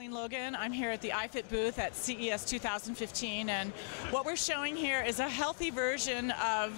Colleen Logan. I'm here at the iFit booth at CES 2015, and what we're showing here is a healthy version of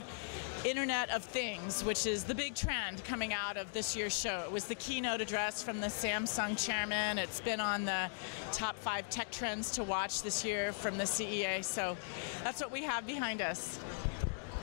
Internet of Things, which is the big trend coming out of this year's show. It was the keynote address from the Samsung chairman. It's been on the top five tech trends to watch this year from the CEA, so that's what we have behind us.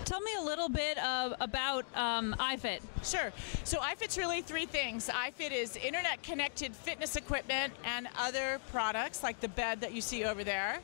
Tell me a little bit uh, about um, iFit. Sure. So iFit's really three things. iFit is internet connected fitness equipment and other products like the bed that you see over there.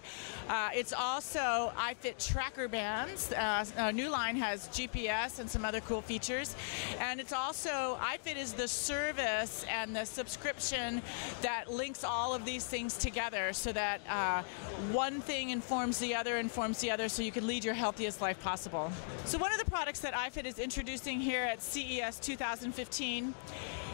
Uh, it's also iFit tracker bands. Uh, new line has GPS and some other cool features. And it's also, iFit is the service and the subscription that links all of these things together so that uh, one thing informs the other, informs the other, so you can lead your healthiest life possible. So one of the products that iFit is introducing here at CES 2015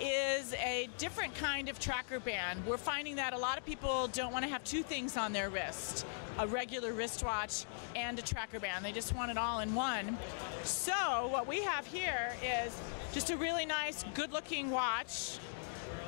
is a different kind of tracker band. We're finding that a lot of people don't want to have two things on their wrist, a regular wristwatch and a tracker band. They just want it all in one. So what we have here is just a really nice, good-looking watch,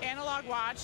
analog watch,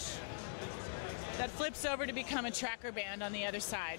that flips over to become a tracker band on the other side.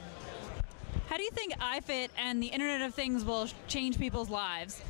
How do you think iFit and the Internet of Things will change people's lives?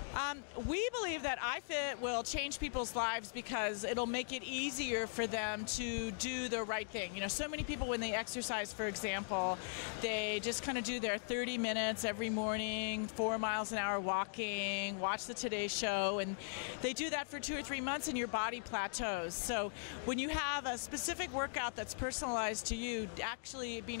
Um, we believe that iFit will change people's lives because it'll make it easier for them to do the right thing. You know, so many people when they exercise, for example, they just kind of do their 30 minutes every morning, four miles an hour walking, watch the Today Show, and they do that for two or three months and your body plateaus. So when you have a specific workout that's personalized to you, actually being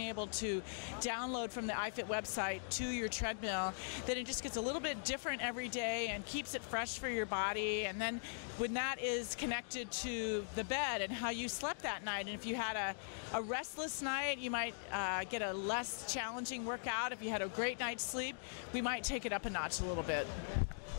able to download from the iFit website to your treadmill, then it just gets a little bit different every day and keeps it fresh for your body. And then when that is connected to the bed and how you slept that night, and if you had a, a restless night, you might uh, get a less challenging workout. If you had a great night's sleep, we might take it up a notch a little bit.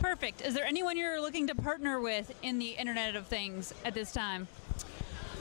Perfect. Is there anyone you're looking to partner with in the Internet of Things at this time?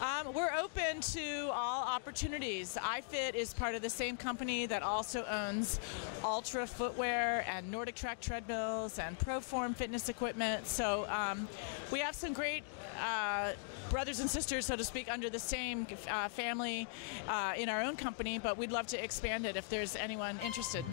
Um, we're open to all opportunities. iFit is part of the same company that also owns Altra Footwear and Nordic Track treadmills and Proform fitness equipment. So um, we have some great uh, brothers and sisters, so to speak, under the same uh, family uh, in our own company, but we'd love to expand it if there's anyone interested.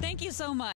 Thank you so much.